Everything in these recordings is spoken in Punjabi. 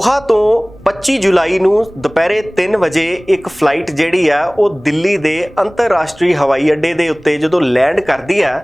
ਦੋਹਾ ਤੋਂ 25 ਜੁਲਾਈ ਨੂੰ ਦੁਪਹਿਰੇ 3 ਵਜੇ ਇੱਕ ਫਲਾਈਟ ਜਿਹੜੀ ਆ, ਉਹ ਦਿੱਲੀ ਦੇ ਅੰਤਰਰਾਸ਼ਟਰੀ ਹਵਾਈ ਅੱਡੇ ਦੇ ਉੱਤੇ ਜਦੋਂ ਲੈਂਡ ਕਰਦੀ ਆ,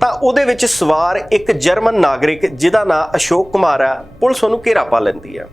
ਤਾਂ ਉਹਦੇ ਵਿੱਚ ਸਵਾਰ ਇੱਕ ਜਰਮਨ ਨਾਗਰਿਕ ਜਿਹਦਾ ਨਾਮ ਅਸ਼ੋਕ ਕੁਮਾਰ ਆ, ਪੁਲਿਸ ਉਹਨੂੰ ਘੇਰਾ ਪਾ ਲੈਂਦੀ ਆ।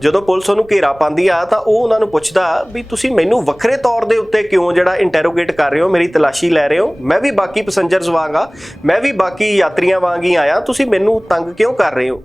ਜਦੋਂ ਪੁਲਿਸ ਉਹਨੂੰ ਘੇਰਾ ਪਾਉਂਦੀ ਆ, ਤਾਂ ਉਹ ਉਹਨਾਂ ਨੂੰ ਪੁੱਛਦਾ ਵੀ ਤੁਸੀਂ ਮੈਨੂੰ ਵੱਖਰੇ ਤੌਰ ਦੇ ਉੱਤੇ ਕਿਉਂ ਜਿਹੜਾ ਇੰਟਰੋਗੇਟ ਕਰ ਰਹੇ ਹੋ, ਮੇਰੀ ਤਲਾਸ਼ੀ ਲੈ ਰਹੇ ਹੋ? ਮੈਂ ਵੀ ਬਾਕੀ ਪੈਸੇਂਜਰਸ ਵਾਂਗਾ ਮੈਂ ਵੀ ਬਾਕੀ ਯਾਤਰੀਆਂ ਵਾਂਗ ਹੀ ਆਇਆ, ਤੁਸੀਂ ਮੈਨੂੰ ਤੰਗ ਕਿਉਂ ਕਰ ਰਹੇ ਹੋ?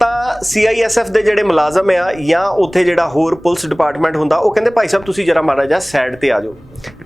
ਤਾਂ CISF ਦੇ ਜਿਹੜੇ ਮੁਲਾਜ਼ਮ ਆ ਜਾਂ ਉੱਥੇ ਜਿਹੜਾ ਹੋਰ ਪੁਲਿਸ ਡਿਪਾਰਟਮੈਂਟ ਹੁੰਦਾ, ਉਹ ਕਹਿੰਦੇ, ਭਾਈ ਸਾਹਿਬ, ਤੁਸੀਂ ਜਰਾ ਮਾੜਾ ਜਿਹਾ ਸਾਈਡ ਤੇ ਆ ਜਾਓ।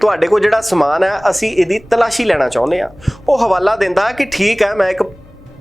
ਤੁਹਾਡੇ ਕੋਲ ਜਿਹੜਾ ਸਮਾਨ ਹੈ ਅਸੀਂ ਇਹਦੀ ਤਲਾਸ਼ੀ ਲੈਣਾ ਚਾਹੁੰਦੇ ਆ। ਉਹ ਹਵਾਲਾ ਦਿੰਦਾ ਕਿ ਠੀਕ ਹੈ, ਮੈਂ ਇੱਕ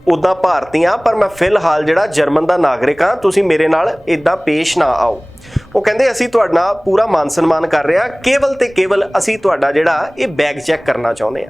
ਉਦਾਂ ਭਾਰਤੀ ਆ, ਪਰ ਮੈਂ ਫਿਲਹਾਲ ਜਿਹੜਾ ਜਰਮਨ ਦਾ ਨਾਗਰਿਕ ਆ, ਤੁਸੀਂ ਮੇਰੇ ਨਾਲ ਇਦਾਂ ਪੇਸ਼ ਨਾ ਆਓ। ਉਹ ਕਹਿੰਦੇ, ਅਸੀਂ ਤੁਹਾਡਾ ਪੂਰਾ ਮਾਨ ਸਨਮਾਨ ਕਰ ਰਹੇ ਹਾਂ ਕੇਵਲ ਤੇ ਕੇਵਲ ਅਸੀਂ ਤੁਹਾਡਾ ਜਿਹੜਾ ਇਹ ਬੈਗ ਚੈੱਕ ਕਰਨਾ ਚਾਹੁੰਦੇ ਆ।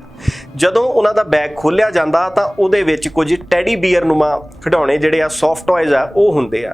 ਜਦੋਂ ਉਹਨਾਂ ਦਾ ਬੈਗ ਖੋਲਿਆ ਜਾਂਦਾ ਤਾਂ ਉਹਦੇ ਵਿੱਚ ਕੁਝ ਟੈਡੀ ਬੀਅਰ ਨੁਮਾ ਖਿਡੌਣੇ ਜਿਹੜੇ ਆ ਸੌਫਟ ਟੌਇਜ਼ ਆ, ਉਹ ਹੁੰਦੇ ਆ।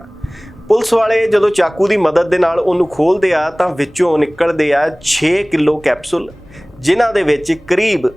ਪੁਲਿਸ ਵਾਲੇ ਜਦੋਂ ਚਾਕੂ ਦੀ ਮਦਦ ਦੇ ਨਾਲ ਉਹਨੂੰ ਖੋਲਦੇ ਆ ਤਾਂ ਵਿੱਚੋਂ ਨਿਕਲਦੇ ਆ 6 ਕਿਲੋ ਕੈਪਸੂਲ, ਜਿਨ੍ਹਾਂ ਦੇ ਵਿੱਚ ਕਰੀਬ,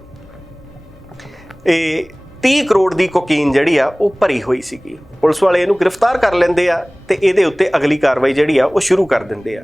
ਇਹ 30 ਕਰੋੜ ਦੀ ਕੋਕੀਨ ਜਿਹੜੀ ਆ, ਉਹ ਭਰੀ ਹੋਈ ਸੀਗੀ। ਪੁਲਿਸ ਵਾਲੇ ਇਹਨੂੰ ਗ੍ਰਿਫਤਾਰ ਕਰ ਲੈਂਦੇ ਆ ਤੇ ਇਹਦੇ ਉੱਤੇ ਅਗਲੀ ਕਾਰਵਾਈ ਜਿਹੜੀ ਆ, ਉਹ ਸ਼ੁਰੂ ਕਰ ਦਿੰਦੇ ਆ।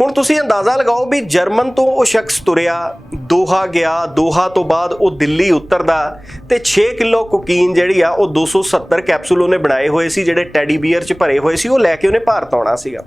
ਹੁਣ ਤੁਸੀਂ ਅੰਦਾਜ਼ਾ ਲਗਾਓ ਵੀ ਜਰਮਨ ਤੋਂ ਉਹ ਸ਼ਖਸ ਤੁਰਿਆ, ਦੋਹਾ ਗਿਆ, ਦੋਹਾ ਤੋਂ ਬਾਅਦ ਉਹ ਦਿੱਲੀ ਉਤਰਦਾ ਤੇ 6 ਕਿਲੋ ਕੋਕੀਨ ਜਿਹੜੀ ਆ, ਉਹ 270 ਕੈਪਸੂਲ ਉਹਨੇ ਬਣਾਏ ਹੋਏ ਸੀ, ਜਿਹੜੇ ਟੈਡੀ ਬੀਅਰ 'ਚ ਭਰੇ ਹੋਏ ਸੀ, ਉਹ ਲੈ ਕੇ ਉਹਨੇ ਭਾਰਤ ਆਉਣਾ ਸੀਗਾ।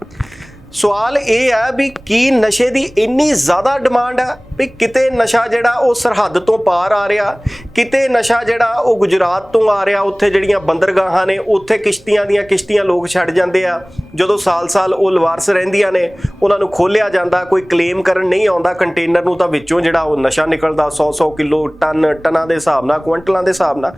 ਸਵਾਲ ਇਹ ਹੈ ਵੀ ਕੀ ਨਸ਼ੇ ਦੀ ਇੰਨੀ ਜ਼ਿਆਦਾ ਡਿਮਾਂਡ ਹੈ ਵੀ ਕਿਤੇ ਨਸ਼ਾ ਜਿਹੜਾ ਉਹ ਸਰਹੱਦ ਤੋਂ ਪਾਰ ਆ ਰਿਹਾ, ਕਿਤੇ ਨਸ਼ਾ ਜਿਹੜਾ ਉਹ ਗੁਜਰਾਤ ਤੋਂ ਆ ਰਿਹਾ, ਉੱਥੇ ਜਿਹੜੀਆਂ ਬੰਦਰਗਾਹਾਂ ਨੇ, ਉੱਥੇ ਕਿਸ਼ਤੀਆਂ ਦੀਆਂ ਕਿਸ਼ਤੀਆਂ ਲੋਕ ਛੱਡ ਜਾਂਦੇ ਆ, ਜਦੋਂ ਸਾਲ-ਸਾਲ ਉਹ ਲਵਾਰਸ ਰਹਿੰਦੀਆਂ ਨੇ, ਉਹਨਾਂ ਨੂੰ ਖੋਲਿਆ ਜਾਂਦਾ, ਕੋਈ ਕਲੇਮ ਕਰਨ ਨਹੀਂ ਆਉਂਦਾ ਕੰਟੇਨਰ ਨੂੰ ਤਾਂ ਵਿੱਚੋਂ ਜਿਹੜਾ ਉਹ ਨਸ਼ਾ ਨਿਕਲਦਾ 100-100 ਕਿਲੋ ਟਨ, ਟਨਾਂ ਦੇ ਹਿਸਾਬ ਨਾਲ, ਕੁਇੰਟਲਾਂ ਦੇ ਹਿਸਾਬ ਨਾਲ,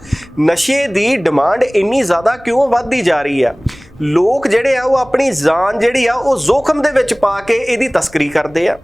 ਨਸ਼ੇ ਦੀ ਡਿਮਾਂਡ ਇੰਨੀ ਜ਼ਿਆਦਾ ਕਿਉਂ ਵੱਧਦੀ ਜਾ ਰਹੀ ਆ ਲੋਕ ਜਿਹੜੇ ਆ, ਉਹ ਆਪਣੀ ਜਾਨ ਜਿਹੜੀ ਆ, ਉਹ ਜ਼ੋਖਮ ਦੇ ਵਿੱਚ ਪਾ ਕੇ ਇਹਦੀ ਤਸਕਰੀ ਕਰਦੇ ਆ।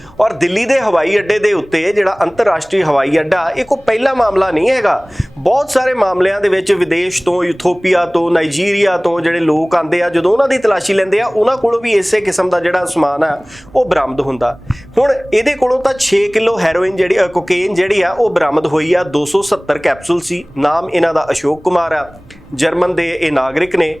ਔਰ ਦਿੱਲੀ ਦੇ ਹਵਾਈ ਅੱਡੇ ਦੇ ਉੱਤੇ ਜਿਹੜਾ ਅੰਤਰਰਾਸ਼ਟਰੀ ਹਵਾਈ ਅੱਡਾ, ਇਹ ਕੋਈ ਪਹਿਲਾ ਮਾਮਲਾ ਨਹੀਂ ਹੈਗਾ। ਬਹੁਤ ਸਾਰੇ ਮਾਮਲਿਆਂ ਦੇ ਵਿੱਚ ਵਿਦੇਸ਼ ਤੋਂ, ਯੂਥੋਪੀਆ ਤੋਂ, ਨਾਈਜੀਰੀਆ ਤੋਂ ਜਿਹੜੇ ਲੋਕ ਆਉਂਦੇ ਆ, ਜਦੋਂ ਉਹਨਾਂ ਦੀ ਤਲਾਸ਼ੀ ਲੈਂਦੇ ਆ, ਉਹਨਾਂ ਕੋਲੋਂ ਵੀ ਇਸੇ ਕਿਸਮ ਦਾ ਜਿਹੜਾ ਸਮਾਨ ਆ, ਉਹ ਬਰਾਮਦ ਹੁੰਦਾ। ਹੁਣ ਇਹਦੇ ਕੋਲੋਂ ਤਾਂ 6 ਕਿਲੋ ਹੈਰੋਇਨ ਜਿਹੜੀ ਕੋਕੇਨ ਜਿਹੜੀ ਆ, ਉਹ ਬਰਾਮਦ ਹੋਈ ਆ। 270 ਕੈਪਸੂਲ ਸੀ। ਨਾਮ ਇਹਨਾਂ ਦਾ ਅਸ਼ੋਕ ਕੁਮਾਰ ਆ। ਜਰਮਨ ਦੇ ਇਹ ਨਾਗਰਿਕ ਨੇ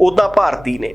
ਉਦਾਂ ਭਾਰਤੀ ਨੇ।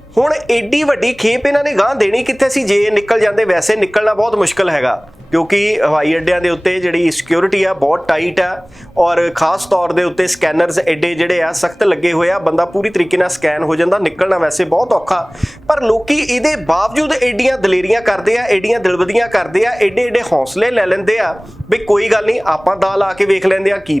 ਹੁਣ ਏਡੀ ਵੱਡੀ ਖੇਪ ਇਹਨਾਂ ਨੇ ਗਾਂ ਦੇਣੀ ਕਿੱਥੇ ਸੀ? ਜੇ ਨਿਕਲ ਜਾਂਦੇ, ਵੈਸੇ ਨਿਕਲਣਾ ਬਹੁਤ ਮੁਸ਼ਕਲ ਹੈਗਾ। ਕਿਉਂਕਿ ਹਵਾਈ ਅੱਡਿਆਂ ਦੇ ਉੱਤੇ ਜਿਹੜੀ ਸਿਕਿਉਰਿਟੀ ਆ, ਬਹੁਤ ਟਾਈਟ ਆ। ਔਰ ਖਾਸ ਤੌਰ ਦੇ ਉੱਤੇ ਸਕੈਨਰਸ ਐਡੇ ਜਿਹੜੇ ਆ, ਸਖਤ ਲੱਗੇ ਹੋਏ ਆ। ਬੰਦਾ ਪੂਰੀ ਤਰੀਕੇ ਨਾਲ ਸਕੈਨ ਹੋ ਜਾਂਦਾ, ਨਿਕਲਣਾ ਵੈਸੇ ਬਹੁਤ ਔਖਾ। ਪਰ ਲੋਕੀ ਇਹਦੇ ਬਾਵਜੂਦ ਏਡੀਆਂ ਦਲੇਰੀਆਂ ਕਰਦੇ ਆ ਐਡੀਆਂ ਦਿਲਬਦੀਆਂ ਕਰਦੇ ਆ, ਏਡੇ ਐਡੇ ਹੌਸਲੇ ਲੈ ਲੈਂਦੇ ਆ ਵੀ ਕੋਈ ਗੱਲ ਨਹੀਂ, ਆਪਾਂ ਦਾ ਲਾ ਕੇ ਵੇਖ ਲੈਂਦੇ ਆ, ਕੀ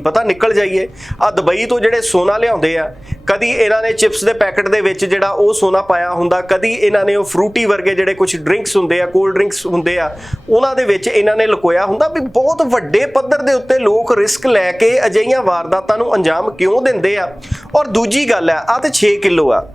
ਪਤਾ ਨਿਕਲ ਜਾਈਏ। ਆ ਦੁਬਈ ਤੋਂ ਜਿਹੜੇ ਸੋਨਾ ਲਿਆਉਂਦੇ ਆ, ਕਦੀ ਇਹਨਾਂ ਨੇ ਚਿਪਸ ਦੇ ਪੈਕਟ ਦੇ ਵਿੱਚ ਜਿਹੜਾ ਉਹ ਸੋਨਾ ਪਾਇਆ ਹੁੰਦਾ, ਕਦੀ ਇਹਨਾਂ ਨੇ ਉਹ ਫਰੂਟੀ ਵਰਗੇ ਜਿਹੜੇ ਕੁਝ ਡਰਿੰਕਸ ਹੁੰਦੇ ਆ ਕੋਲਡ ਡਰਿੰਕਸ ਹੁੰਦੇ ਆ, ਉਹਨਾਂ ਦੇ ਵਿੱਚ ਇਹਨਾਂ ਨੇ ਲੁਕੋਇਆ ਹੁੰਦਾ ਵੀ ਬਹੁਤ ਵੱਡੇ ਪੱਧਰ ਦੇ ਉੱਤੇ ਲੋਕ ਰਿਸਕ ਲੈ ਕੇ ਅਜਿਹੀਆਂ ਵਾਰਦਾਤਾਂ ਨੂੰ ਅੰਜਾਮ ਕਿਉਂ ਦਿੰਦੇ ਆ। ਔਰ ਦੂਜੀ ਗੱਲ ਆ ਆ ਤੇ 6 ਕਿਲੋ ਆ।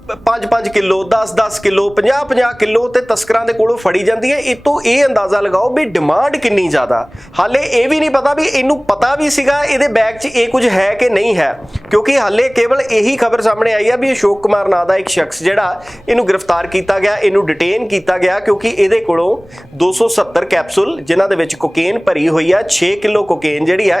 5-5 ਕਿਲੋ 10-10 ਕਿਲੋ 50-50 ਕਿਲੋ ਤੇ ਤਸਕਰਾਂ ਦੇ ਕੋਲੋਂ ਫੜੀ ਜਾਂਦੀ ਹੈ। ਇਹ ਤੋਂ ਇਹ ਅੰਦਾਜ਼ਾ ਲਗਾਓ ਵੀ ਡਿਮਾਂਡ ਕਿੰਨੀ ਜ਼ਿਆਦਾ। ਹਾਲੇ ਇਹ ਵੀ ਨਹੀਂ ਪਤਾ ਵੀ ਇਹਨੂੰ ਪਤਾ ਵੀ ਸੀਗਾ ਇਹਦੇ ਬੈਗ 'ਚ ਇਹ ਕੁਝ ਹੈ ਕਿ ਨਹੀਂ ਹੈ। ਕਿਉਂਕਿ ਹਾਲੇ ਕੇਵਲ ਇਹੀ ਖਬਰ ਸਾਹਮਣੇ ਆਈ ਹੈ ਵੀ ਅਸ਼ੋਕ ਕੁਮਾਰ ਨਾਂ ਦਾ ਇੱਕ ਸ਼ਖਸ ਜਿਹੜਾ ਇਹਨੂੰ ਗ੍ਰਿਫਤਾਰ ਕੀਤਾ ਗਿਆ, ਇਹਨੂੰ ਡਿਟੇਨ ਕੀਤਾ ਗਿਆ ਕਿਉਂਕਿ ਇਹਦੇ ਕੋਲੋਂ 270 ਕੈਪਸੂਲ ਜਿਨ੍ਹਾਂ ਦੇ ਵਿੱਚ ਕੋਕੇਨ ਭਰੀ ਹੋਈ ਆ 6 ਕਿਲੋ ਕੋਕੇਨ ਜਿਹੜੀ ਆ,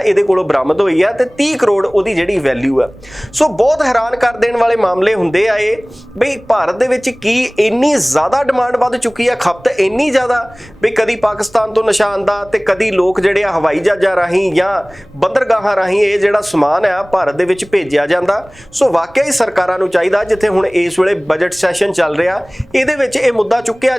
ਇਹਦੇ ਕੋਲੋਂ ਬਰਾਮਦ ਹੋਈ ਹੈ ਤੇ 30 ਕਰੋੜ ਉਹਦੀ ਜਿਹੜੀ ਵੈਲਿਊ ਆ। ਸੋ ਬਹੁਤ ਹੈਰਾਨ ਕਰ ਦੇਣ ਵਾਲੇ ਮਾਮਲੇ ਹੁੰਦੇ ਆ ਇਹ। ਬਈ ਭਾਰਤ ਦੇ ਵਿੱਚ ਕੀ ਇੰਨੀ ਜ਼ਿਆਦਾ ਡਿਮਾਂਡ ਵੱਧ ਚੁੱਕੀ ਆ? ਖਪਤ ਇੰਨੀ ਜ਼ਿਆਦਾ ਵੀ ਕਦੀ ਪਾਕਿਸਤਾਨ ਤੋਂ ਨਸ਼ਾ ਆਂਦਾ ਤੇ ਕਦੀ ਲੋਕ ਜਿਹੜੇ ਆ ਹਵਾਈ ਜਹਾਜ਼ਾਂ ਰਾਹੀਂ ਜਾਂ ਬੰਦਰਗਾਹਾਂ ਰਾਹੀਂ ਇਹ ਜਿਹੜਾ ਸਮਾਨ ਆ ਭਾਰਤ ਦੇ ਵਿੱਚ ਭੇਜਿਆ ਜਾਂਦਾ। ਸੋ ਵਾਕਿਆ ਹੀ ਸਰਕਾਰਾਂ ਨੂੰ ਚਾਹੀਦਾ ਜਿੱਥੇ ਹੁਣ ਇਸ ਵੇਲੇ ਬਜਟ ਸੈਸ਼ਨ ਚੱਲ ਰਿਹਾ, ਇਹਦੇ ਵਿੱਚ ਇਹ ਮੁੱਦਾ ਚੁੱਕਿਆ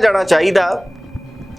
ਜਾਣਾ ਚਾਹੀਦਾ।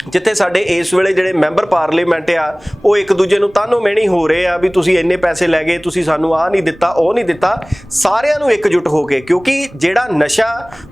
ਜਿੱਥੇ ਸਾਡੇ ਇਸ ਵੇਲੇ ਜਿਹੜੇ ਮੈਂਬਰ ਪਾਰਲੀਮੈਂਟ ਆ, ਉਹ ਇੱਕ ਦੂਜੇ ਨੂੰ ਤਾਨੋ ਮਿਹਣੀ ਹੋ ਰਹੇ ਆ ਵੀ ਤੁਸੀਂ ਇੰਨੇ ਪੈਸੇ ਲੈ ਗਏ, ਤੁਸੀਂ ਸਾਨੂੰ ਆ ਨਹੀਂ ਦਿੱਤਾ, ਉਹ ਨਹੀਂ ਦਿੱਤਾ। ਸਾਰਿਆਂ ਨੂੰ ਇਕਜੁੱਟ ਹੋ ਕੇ, ਕਿਉਂਕਿ ਜਿਹੜਾ ਨਸ਼ਾ,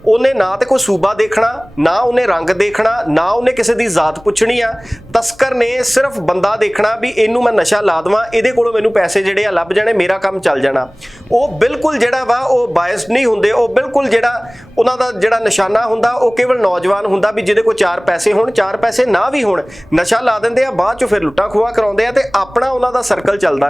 ਉਹਨੇ ਨਾ ਤੇ ਕੋਈ ਸੂਬਾ ਦੇਖਣਾ, ਨਾ ਉਹਨੇ ਰੰਗ ਦੇਖਣਾ, ਨਾ ਉਹਨੇ ਕਿਸੇ ਦੀ ਜ਼ਾਤ ਪੁੱਛਣੀ ਆ। ਤਸਕਰ ਨੇ ਸਿਰਫ ਬੰਦਾ ਦੇਖਣਾ ਵੀ ਇਹਨੂੰ ਮੈਂ ਨਸ਼ਾ ਲਾ ਦਵਾਂ, ਇਹਦੇ ਕੋਲੋਂ ਮੈਨੂੰ ਪੈਸੇ ਜਿਹੜੇ ਆ ਲੱਭ ਜਾਣੇ, ਮੇਰਾ ਕੰਮ ਚੱਲ ਜਾਣਾ। ਉਹ ਬਿਲਕੁਲ ਜਿਹੜਾ ਵਾ, ਉਹ ਬਾਇਸਡ ਨਹੀਂ ਹੁੰਦੇ, ਉਹ ਬਿਲਕੁਲ ਜਿਹੜਾ ਉਹਨਾਂ ਦਾ ਜਿਹੜਾ ਨਿਸ਼ਾਨਾ ਹੁੰਦਾ, ਉਹ ਕੇਵਲ ਨੌਜਵਾਨ ਹੁੰਦਾ ਵੀ ਜਿਹਦੇ ਕੋਲ ਚਾਰ ਪੈਸੇ ਹੋਣ, ਚਾਰ ਪੈਸੇ ਨਾ ਵੀ ਹੋਣ। ਨਸ਼ਾ ਲਾ ਦਿੰਦੇ ਆ, ਬਾਅਦ ਚ ਫਿਰ ਲੁੱਟਾਂ ਖੋਆ ਕਰਾਉਂਦੇ ਆ ਤੇ ਆਪਣਾ ਉਹਨਾਂ ਦਾ ਸਰਕਲ ਚੱਲਦਾ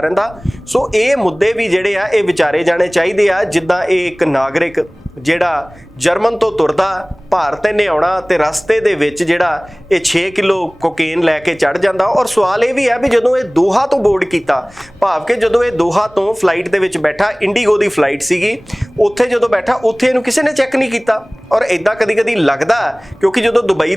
ਰਹਿੰਦਾ। ਸੋ ਇਹ ਮੁੱਦੇ ਵੀ ਜਿਹੜੇ ਆ, ਇਹ ਵਿਚਾਰੇ ਜਾਣੇ ਚਾਹੀਦੇ ਆ, ਜਿੱਦਾਂ ਇਹ ਇੱਕ ਨਾਗਰਿਕ ਜਿਹੜਾ ਜਰਮਨ ਤੋਂ ਤੁਰਦਾ ਭਾਰਤ ਨੇ ਆਉਣਾ ਤੇ ਰਸਤੇ ਦੇ ਵਿੱਚ ਜਿਹੜਾ ਇਹ 6 ਕਿਲੋ ਕੋਕੇਨ ਲੈ ਕੇ ਚੜ ਜਾਂਦਾ। ਔਰ ਸਵਾਲ ਇਹ ਵੀ ਹੈ ਵੀ ਜਦੋਂ ਇਹ ਦੋਹਾ ਤੋਂ ਬੋਰਡ ਕੀਤਾ, ਭਾਵ ਕਿ ਜਦੋਂ ਇਹ ਦੋਹਾ ਤੋਂ ਫਲਾਈਟ ਦੇ ਵਿੱਚ ਬੈਠਾ ਇੰਡੀਗੋ ਦੀ ਫਲਾਈਟ ਸੀਗੀ, ਉੱਥੇ ਜਦੋਂ ਬੈਠਾ, ਉੱਥੇ ਇਹਨੂੰ ਕਿਸੇ ਨੇ ਚੈੱਕ ਨਹੀਂ ਕੀਤਾ। ਔਰ ਇਦਾਂ ਕਦੀ-ਕਦੀ ਲੱਗਦਾ, ਕਿਉਂਕਿ ਜਦੋਂ ਦੁਬਈ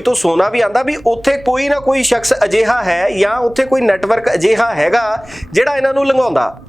ਤੋਂ ਸੋਨਾ ਵੀ ਆਂਦਾ ਵੀ ਉੱਥੇ ਕੋਈ ਨਾ ਕੋਈ ਸ਼ਖਸ ਅਜਿਹਾ ਹੈ ਜਾਂ ਉੱਥੇ ਕੋਈ ਨੈਟਵਰਕ ਅਜਿਹਾ ਹੈਗਾ ਜਿਹੜਾ ਇਹਨਾਂ ਨੂੰ ਲੰਘਾਉਂਦਾ।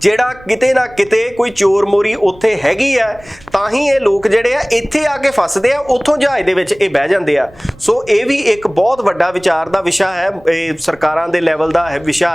ਜਿਹੜਾ ਕਿਤੇ ਨਾ ਕਿਤੇ ਕੋਈ ਚੋਰ ਮੋਰੀ ਉੱਥੇ ਹੈਗੀ ਆ, ਤਾਂ ਹੀ ਇਹ ਲੋਕ ਜਿਹੜੇ ਆ ਇੱਥੇ ਆ ਕੇ ਫਸਦੇ ਆ, ਉੱਥੋਂ ਜਹਾਜ਼ ਦੇ ਵਿੱਚ ਇਹ ਬਹਿ ਜਾਂਦੇ ਆ। ਸੋ ਇਹ ਵੀ ਇੱਕ ਬਹੁਤ ਵੱਡਾ ਵਿਚਾਰ ਦਾ ਵਿਸ਼ਾ ਹੈ, ਇਹ ਸਰਕਾਰਾਂ ਦੇ ਲੈਵਲ ਦਾ ਹੈ ਵਿਸ਼ਾ,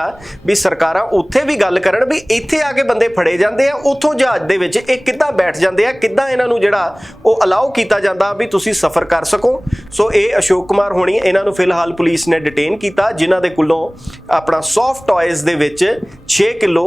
ਵੀ ਸਰਕਾਰਾਂ ਉੱਥੇ ਵੀ ਗੱਲ ਕਰਨ ਵੀ ਇੱਥੇ ਆ ਕੇ ਬੰਦੇ ਫੜੇ ਜਾਂਦੇ ਆ, ਉੱਥੋਂ ਜਹਾਜ਼ ਦੇ ਵਿੱਚ ਇਹ ਕਿੱਦਾਂ ਬੈਠ ਜਾਂਦੇ ਆ, ਕਿੱਦਾਂ ਇਹਨਾਂ ਨੂੰ ਜਿਹੜਾ ਉਹ ਅਲਾਉ ਕੀਤਾ ਜਾਂਦਾ ਵੀ ਤੁਸੀਂ ਸਫ਼ਰ ਕਰ ਸਕੋ। ਸੋ ਇਹ ਅਸ਼ੋਕ ਕੁਮਾਰ ਹੋਣੀ ਇਹਨਾਂ ਨੂੰ ਫਿਲਹਾਲ ਪੁਲਿਸ ਨੇ ਡਿਟੇਨ ਕੀਤਾ, ਜਿਨ੍ਹਾਂ ਦੇ ਕੋਲੋਂ ਆਪਣਾ ਸੌਫਟ ਟੌਇਜ਼ ਦੇ ਵਿੱਚ 6 ਕਿਲੋ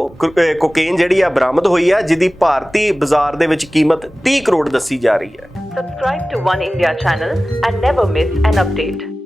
ਕੋਕੇਨ ਜਿਹੜੀ ਆ ਬਰਾਮਦ ਹੋਈ ਆ ਜਿਹਦੀ ਭਾਰਤੀ ਬਾਜ਼ਾਰ ਦੇ ਵਿੱਚ ਕੀਮਤ 30 ਕਰੋੜ ਦੱਸੀ ਜਾ ਰਹੀ ਹੈ subscribe to One India channel and never miss an update